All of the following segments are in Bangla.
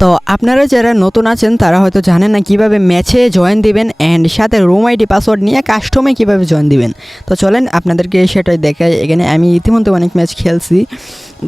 তো আপনারা যারা নতুন আছেন, তারা হয়তো জানেন না কীভাবে ম্যাচে জয়েন দিবেন অ্যান্ড সাথে রুম আইডি পাসওয়ার্ড নিয়ে কাস্টমে কীভাবে জয়েন দিবেন। তো চলেন আপনাদেরকে সেটাই দেখাই। এখানে আমি ইতিমধ্যে অনেক ম্যাচ খেলছি।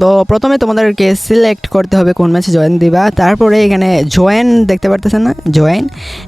তো প্রথমে তোমাদেরকে সিলেক্ট করতে হবে কোন ম্যাচে জয়েন দিবা। তারপরে এখানে জয়েন দেখতে পারতেছেন না? জয়েন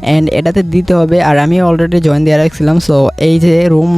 অ্যান্ড এটাতে দিতে হবে। আর আমি অলরেডি জয়েন দিয়ে রাখছিলাম। সো এই যে রুম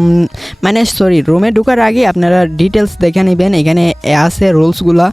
মানে সরি রুমে ঢোকার আগে আপনারা ডিটেলস দেখে নেবেন। এখানে আছে রুলসগুলো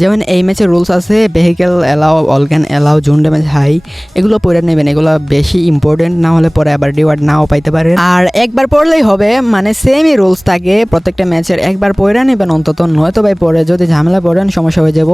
যেমন এই ম্যাচের রুলস আছে vehicle allow all gun allow zone damage high এগুলো পড়ে নেবেন, এগুলো বেশি ইম্পর্টেন্ট না হলে পরে আবার রিওয়ার্ড নাও পাইতে পারেন। আর একবার পড়লেই হবে মানে সেমই রুলস থাকে, প্রত্যেকটা ম্যাচের একবার পড়ে নেবেন, অন্তত নয়তো ভাই পরে, যদি ঝামেলা পড়েন, সমস্যা হয়ে যাব।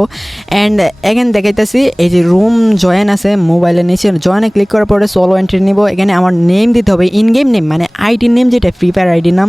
অ্যান্ড এখানে দেখাইতেছি, এই যে রুম জয়েন আছে মোবাইলের নিচে জয়েনে ক্লিক করার পরে সোলো এন্ট্রি নিব। এখানে আমার নেম দিতে হবে ইন গেম নেম মানে আইডির নেম যেটা ফ্রি ফায়ার আইডির নাম।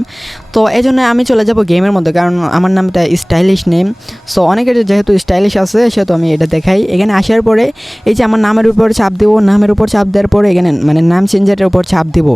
তো এই জন্য আমি চলে যাব গেমের মধ্যে, কারণ আমার নামটা স্টাইলিশ নেম সো অনেকের যেহেতু স্টাইলিশ আছে, সেহেতু আমি এটা দেখাই। এখানে আসার পরে, এই যে আমার নামের উপর চাপ দেবো, নামের উপর চাপ দেওয়ার পরে এখানে মানে নাম চেঞ্জারের উপর চাপ দিব।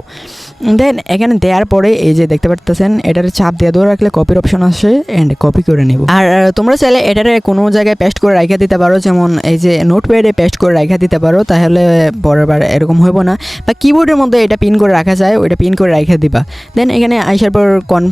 দেন এখানে দেওয়ার পরে, এই যে দেখতে পারতেছেন, এটার চাপ দিয়ে ধরে রাখলে কপির অপশন আসে অ্যান্ড কপি করে নিব। আর তোমরা চাইলে এটারে কোনো জায়গায় পেস্ট করে রাখা দিতে পারো, যেমন এই যে নোটপ্যাডে পেস্ট করে রাখা দিতে পারো, তাহলে পরের বার এরকম হইব না। বা কিবোর্ডের মধ্যে এটা পিন করে রাখা যায়, ওইটা পিন করে রাখা দিবা। দেন এখানে আসার পর কন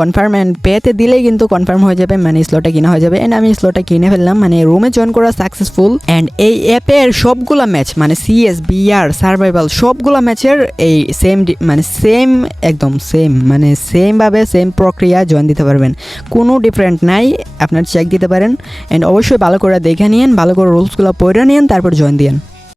কনফার্ম অ্যান্ড পেতে দিলেই কিন্তু কনফার্ম হয়ে যাবে মানে স্লোটা কিনা হয়ে যাবে। অ্যান্ড আমি স্লোটা কিনে ফেললাম মানে রুমে জয়েন করা সাকসেসফুল অ্যান্ড এই অ্যাপের সবগুলো ম্যাচ মানে সিএস বিআর সার্ভাইভাল সবগুলো ম্যাচের এই সেম মানে সেম একদম সেম মানে সেমভাবে সেম প্রক্রিয়া জয়েন দিতে পারবেন। কোনো ডিফারেন্ট নাই, আপনার চেক দিতে পারেন। অ্যান্ড অবশ্যই ভালো করে দেখে নিন ভালো করে রুলসগুলো পড়ে নিন তারপর জয়েন দিন